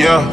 Yeah.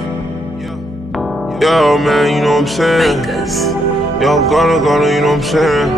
Yeah, oh, man, you know what I'm saying? Yo, gonna, gonna, you know what I'm saying?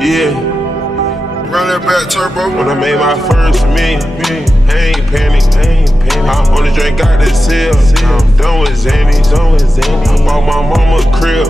Yeah. Run that back Turbo. When I made my first million, I ain't panic. I only drink out this hill. I'm done with Zanny. I bought my mama a crib.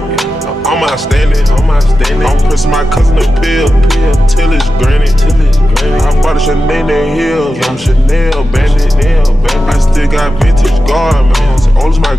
I'm outstanding. I'm pressing my cousin a pill till it's granted. I bought a Chanel heels. I'm Chanel bandit. I still got vintage garments.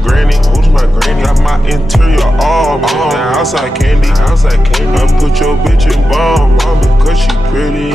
Old as my granny. Got my interior all man. Now outside candy. I put your bitch in bomb. Mommy, cause she pretty.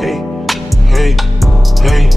Hey, hey, hey.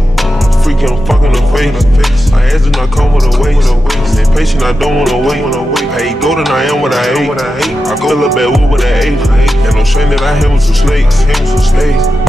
Freaking, I'm fucking her face. My ass do not come with a waist. I'm impatient, I don't wanna wait. I eat golden, I am what I ate. I go a little bit wood with an eight. And I'm shame that I handle some snakes. Catch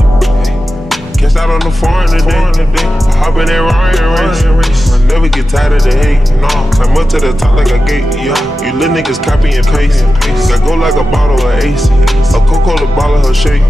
out on the farm today. I hop in that Ryan race. I never get tired of the hate. No, climb up to the top like a gate. Yeah, you little niggas copy and paste. I go like a bottle of Ace. A Coca-Cola bottle, her shake.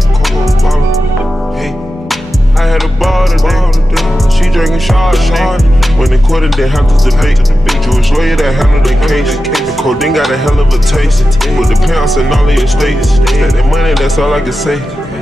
Hey, I had a ball today. She drinking Chardonnay. When the quarter, they have to debate. Jewish lawyer that handled the case. The codeine got a hell of a taste. With the pounds and all of your states. That money, that's all I can say.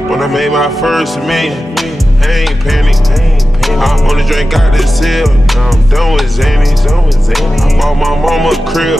When I made my first million, panic. I only drink out this hill. Now I'm done with Zanny. I bought my mama a crib.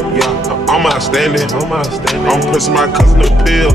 I'm outstanding. I'm pressing my cousin a pill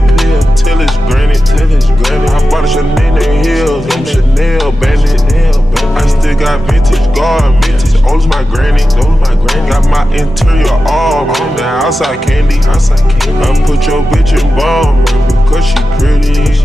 till it's granted. I bought a Chanel heels. I'm Chanel bandit. I still got vintage garments. Old as my granny. Got my interior all man. Now outside candy. I put your bitch in bomb because she pretty.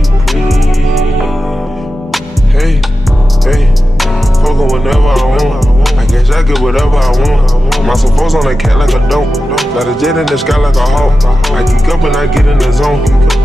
Get whatever I want. My suppose on the cat like a dope. Got a jet in the sky like a hawk. I geek up and I get in the zone.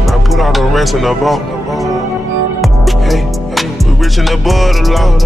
I put all the rents in the vault. Hey, we rich in the butter law.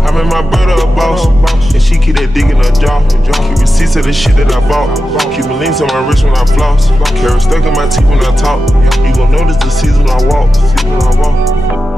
I made my brother a boss. And she keep that dick in her jaw. Keep receipts of the shit that I bought. Keep my links on my wrist when I floss. Carrot stuck in my teeth when I talk. You gon' notice the season I walk. Season I walk.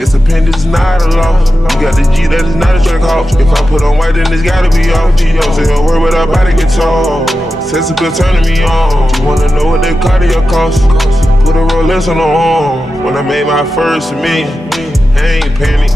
It's a pen, this is not a law. You got the G, that is not a track off. If I put on white, then it's gotta be off. Don't say a word without body guitar. Sensible turning me on. You wanna know what that cardio cost? Put a Rolex on the arm. When I made my first million, I ain't panic.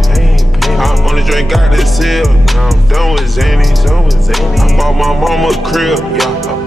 I only drink out this hill. Now I'm done with Zanny. I bought my mama a crib.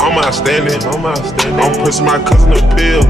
I'm outstanding. I'm pressing my cousin a pill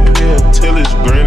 till it's granted.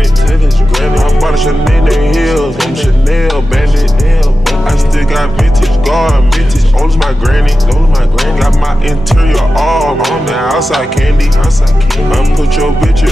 Garments. Old as my granny. Got my interior all man. Now outside candy. I put your bitch